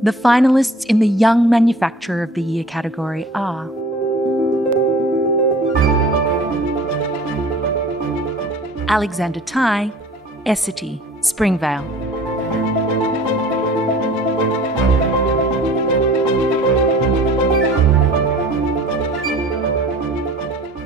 The finalists in the Young Manufacturer of the Year category are Alexander Tai, Essity, Springvale.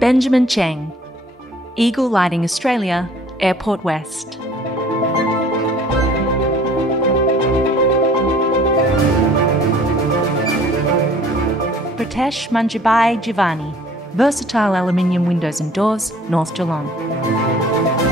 Benjamin Cheng, Eagle Lighting Australia, Airport West. Pritesh Manjibhai Jivani, Versatile Aluminium Windows and Doors, North Geelong.